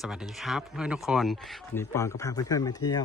สวัสดีครับเพื่อนทุกคนวันนี้ปอนก็พาเพื่อนๆมาเที่ยว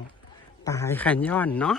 ปายแคนยอนเนาะ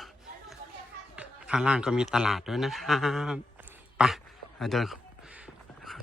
ข้างล่างก็มีตลาดด้วยนะครับปเราเดิน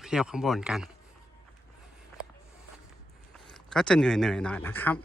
เที่ยวข้างบนกัน ก็จะเหนื่อยๆหน่อยนะครับ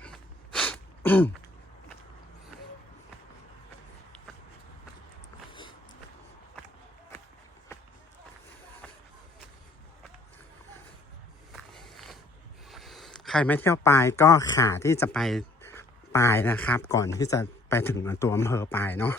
ใครไม่เที่ยวปายก็ขาที่จะไปปายนะครับ ก่อนที่จะไปถึงตัวอำเภอปายเนาะ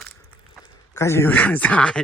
ก็จะอยู่ทางซ้าย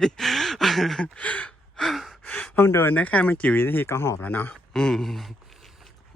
เพิ่งเดินได้แค่ไม่กี่วินาทีก็หอบแล้วเนาะอืม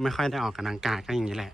ไม่ค่อยได้ออกกำลังกายก็อย่างนี้แหละ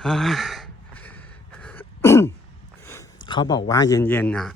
เฮ้ยเขาบอกว่าเย็นๆน่ะ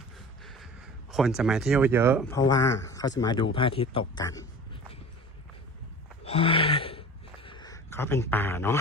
คนจะมาเที่ยวเยอะ เพราะว่าเขาจะมาดูพระอาทิตย์ตกกันเฮ้ย ก็เป็นป่าเนาะ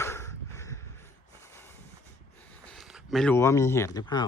ไม่รู้ว่ามีเหตุหรือเปล่า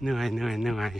เหนื่อยเหนื่อยเหนื่อย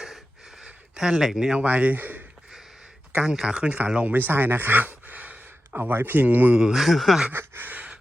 แท่นเหล็กนี่เอาไว้กั้นขาขึ้นขาลงไม่ใช่นะครับ เอาไว้พิงมือ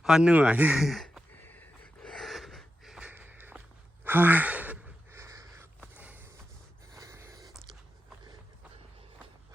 เพราะเหนื่อยเฮ้ย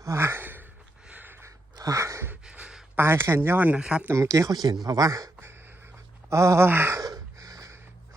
เฮ้ยเฮ้ยปลายแคนยอนนะครับ แต่เมื่อกี้เขาเขียนเพราะว่า เออ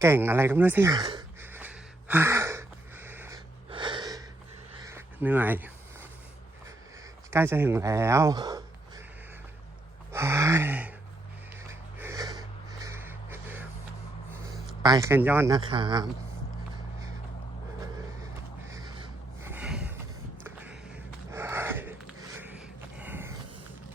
เก่งอะไรก็ไม่รู้สิเฮ้ย เหนื่อย ใกล้จะถึงแล้วไปแคนยอนนะครับ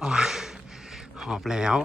โอ๊ยหอบแล้ว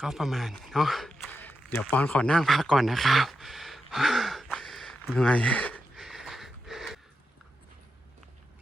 ก็ประมาณเนาะเดี๋ยวปอนขอนั่งพักก่อนนะครับเหนื่อย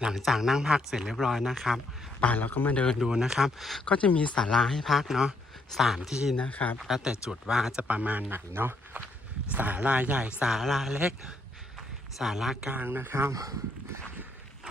หลังจากนั่งพักเสร็จเรียบร้อยนะครับป่าเราก็มาเดินดูนะครับ ก็จะมีศาลาให้พักเนาะสามที่นะครับ แล้วแต่จุดว่าจะประมาณไหนเนาะศาลาใหญ่ศาลาเล็กศาลากลางนะครับ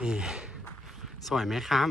นี่สวยไหมครับ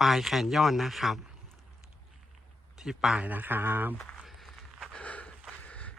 ปลายแคนยอนนะครับ ที่ปลายนะครับ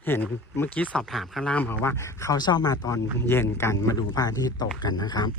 เห็นเมื่อกี้สอบถามข้างล่างมาว่า เขาชอบมาตอนเย็นกันมาดูพระอาทิตย์ตกกันนะครับ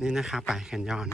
นี่นะครับปลายแคนยอน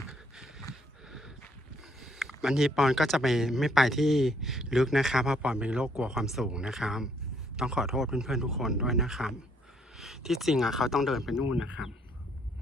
บางทีปอนก็จะไปไม่ไปที่ลึกนะครับเพราะปอนเป็นโรคกลัวความสูงนะครับ ต้องขอโทษเพื่อนๆทุกคนด้วยนะครับ ที่จริงอะเขาต้องเดินไปนู่นนะครับ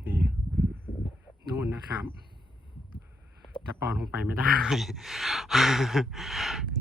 นี่นู่นนะครับ แต่ปอนคงไปไม่ได้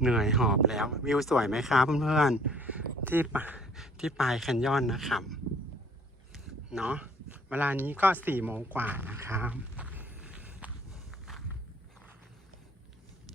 เหนื่อยหอบแล้ว วิวสวยไหมครับเพื่อนๆที่ปะที่ปลายแคนยอนนะครับเนาะเวลานี้ก็สี่โมงกว่านะครับ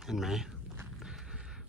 เห็นไหม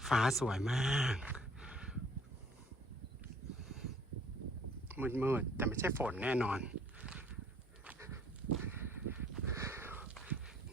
ฟ้าสวยมาก มืดๆ แต่ไม่ใช่ฝนแน่นอน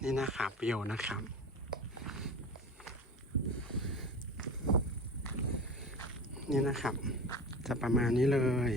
นี่นะครับวิวนะครับ นี่นะครับ จะประมาณนี้เลย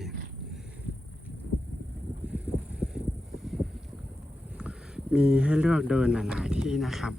มีให้เลือกเดินหลาย ๆ ที่นะครับ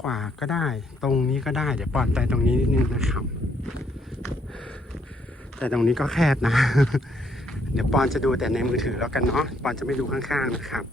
ขวาก็ได้ตรงนี้ก็ได้ เดี๋ยวปอนไปตรงนี้นิดนึงนะครับ แต่ตรงนี้ก็แคบนะ เดี๋ยวปอนจะดูแต่ในมือถือแล้วกันเนาะปอนจะไม่ดูข้าง ๆ นะครับ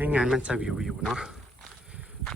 ไม่งั้นมันจะวิววิวเนาะ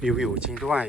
วิววิวจริงด้วย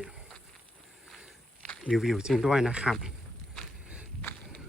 วิววิวจริงด้วยนะครับ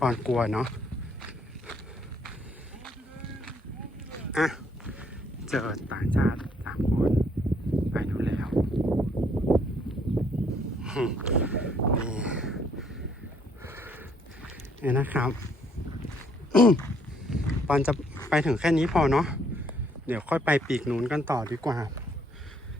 ปอนกลัวเนาะอะเจอต่างชาติสามคนไปดูแล้วนี่นี่นะครับ ปอนจะไปถึงแค่นี้พอเนาะ เดี๋ยวค่อยไปปีกนู้นกันต่อดีกว่า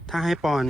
ถ้าให้ปอน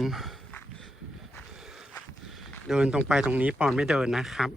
เดินตรงไปตรงนี้ปอนไม่เดินนะครับ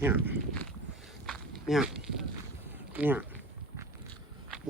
เนี่ย เนี่ย เนี่ย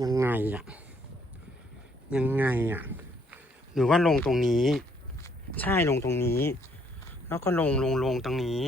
ยังไงอะยังไงอะหรือว่าลงตรงนี้ ใช่ลงตรงนี้ แล้วก็ลงลงลงตรงนี้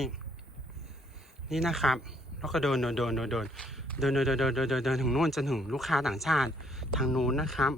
นี่นะครับ แล้วก็เดินเดินเดินเดินเดินเดินเดินเดินเดินเดินเดินเดินถึงโน่นจนถึงลูกค้าต่างชาติ ทางนู้นนะครับ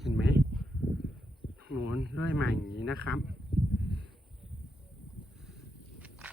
เห็นไหมทางนู้นเรื่อยมาอย่างนี้นะครับ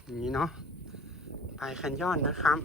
อย่างนี้เนาะไปแคนยอนนะครับ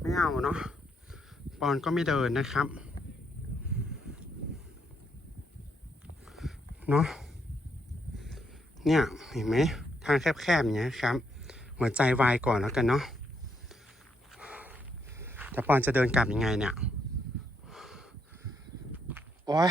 ไม่เอาเนาะปอนก็ไม่เดินนะครับเนาะเนี่ยเห็นไหมทางแคบๆอย่างเงี้ยครับ หัวใจวายก่อนแล้วกันเนาะแต่ปอนจะเดินกลับยังไงเนี่ย โอ้ย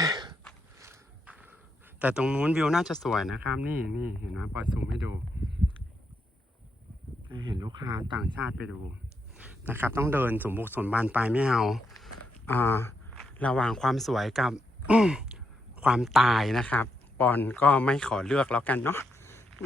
แต่ตรงนู้นวิวน่าจะสวยนะครับ นี่นี่เห็นไหมปอนซูมให้ดูให้เห็นลูกค้าต่างชาติไปดูนะครับ ต้องเดินสมบุกสมบันไปไม่เอาอ่าระหว่างความสวยกับความตายนะครับปอนก็ไม่ขอเลือกแล้วกันเนาะอ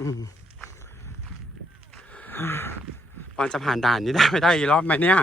ปอนจะผ่านด่านนี้ได้ไม่ได้อีกรอบไหมเนี่ย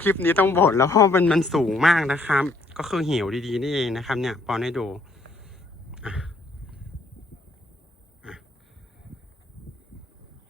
คลิปนี้ต้องบ่นแล้วเพราะมันมันสูงมากนะครับ ก็คือหิวดีๆนี่เองนะครับ เนี่ยปอนให้ดูอะอะ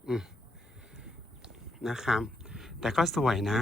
อืมนะครับ แต่ก็สวยนะ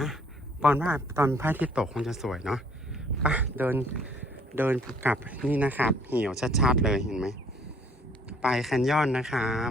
ปอนว่าตอนพระอาทิตย์ตกคงจะสวยเนาะปะเดินเดินกลับนี่นะครับ เหี่ยวชัดๆเลยเห็นไหม ไปแคนยอนนะครับ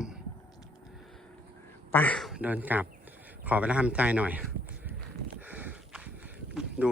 ปะเดินกลับ ขอเวลาทำใจหน่อย ดู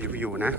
วิวอยู่นะ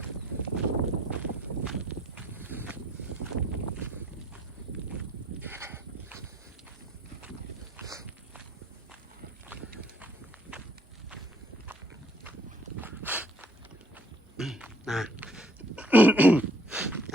นะ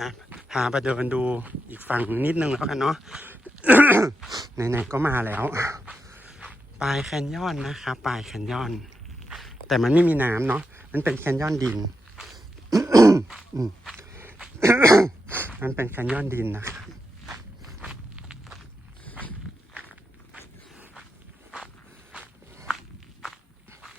นะพาไปเดินดูอีกฝั่งหนึ่งนิดนึงแล้วกันเนาะไหนๆก็มาแล้วปลายแคนยอนนะครับปลายแคนยอน แต่มันไม่มีน้ำเนาะมันเป็นแคนยอนดิน มันเป็นแคนยอนดินนะครับ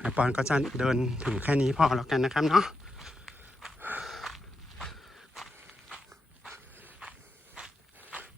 ไอปอนก็จะเดินถึงแค่นี้พอแล้วกันนะครับเนาะ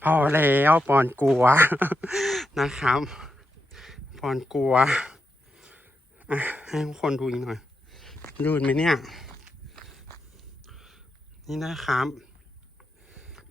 พอแล้วปอนกลัวนะครับปอนกลัวให้ทุกคนดูอีกหน่อยดูดไหมเนี่ย นี่นะครับ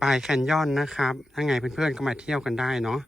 ปลายแคนยอนนะครับ ถ้าไงเพื่อนๆก็มาเที่ยวกันได้เนาะ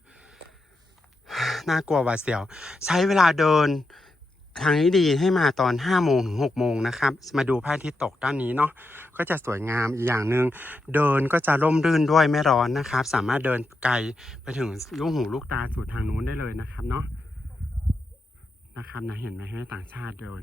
น่ากลัวหวาดเสียว ใช้เวลาเดินทางนี้ดีให้มาตอน5โมงถึง6โมงนะครับ มาดูพระอาทิตย์ตกด้านนี้เนาะก็จะสวยงามอีกอย่างหนึ่งเดินก็จะร่มรื่นด้วยไม่ร้อนนะครับ สามารถเดินไกลไปถึงลูกหูลูกตาสู่ทางนู้นได้เลยนะครับเนาะ นะครับนะเห็นไหมให้ต่างชาติเดิน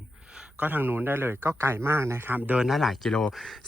ก็ทางนู้นได้เลยก็ไกลมากนะครับ เดินได้หลายกิโล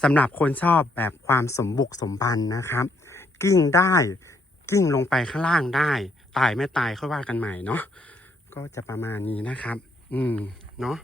สำหรับคนชอบแบบความสมบุกสมบันนะครับ กิ้งได้กิ้งลงไปข้างล่างได้ ตายไม่ตายค่อยว่ากันใหม่เนาะก็จะประมาณนี้นะครับ อืมเนาะ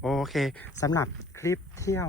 โอเคสำหรับคลิปเที่ยว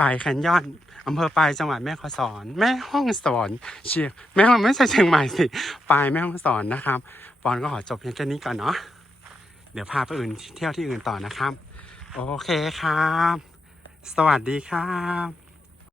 ปลายแคนยอนอำเภอปลายจังหวัดแม่ฮ่องสอน แม่ห้องสอนเชียงแม่ฮ่องไม่ใช่เชียงใหม่สิปลายแม่ฮ่องสอนนะครับปอนก็ขอจบเพียงแค่นี้ก่อนเนาะ เดี๋ยวพาไปอื่นเที่ยวที่อื่นต่อนะครับ โอเคครับ สวัสดีครับ